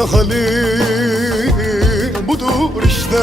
hali budur işte.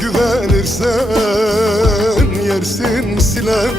Güvenirsen yersin siler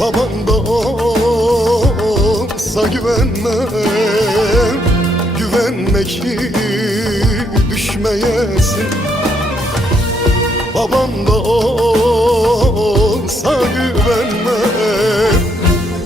Babam da olsa güvenme Güvenme ki düşmeyesin. Babam da olsa güvenme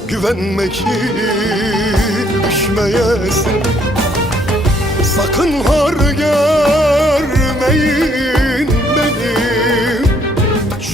Güvenme ki Sakın har görmeyin benim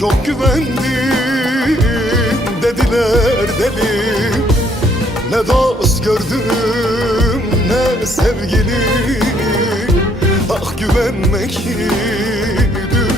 Çok güvendim dediler deli. Ne dost gördüm ne sevgili. Ah güvenme ki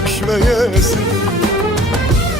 düşmeyesin.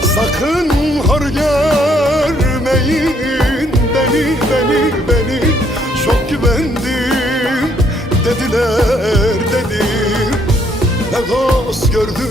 Sakın hor görmeyin gördüm.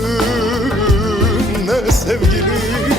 Ne sevgili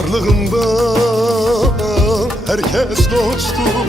Varlığımda herkes dostum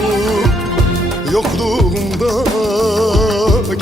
Yokluğumda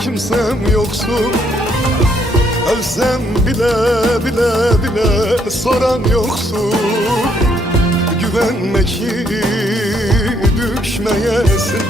kimsem yoksun. Ölsem bile bile bile soran yoksun. Güvenme ki düşmeyesin.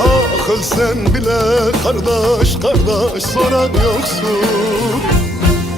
Ah ölsen bile kardeş kardeş soran yoksun.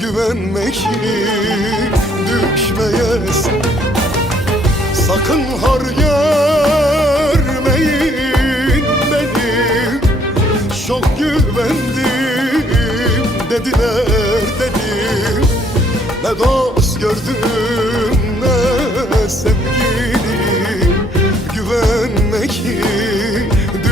Güvenme ki düşmeyesin Sakın har görmeyin beni. Çok güvendim dediler dedim Ne dost gördüm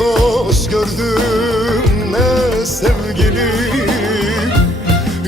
dost gördüm ne sevgili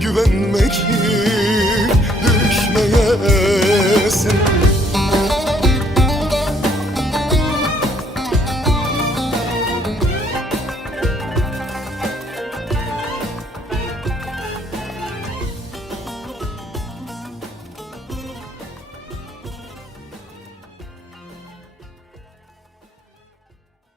Güvenmek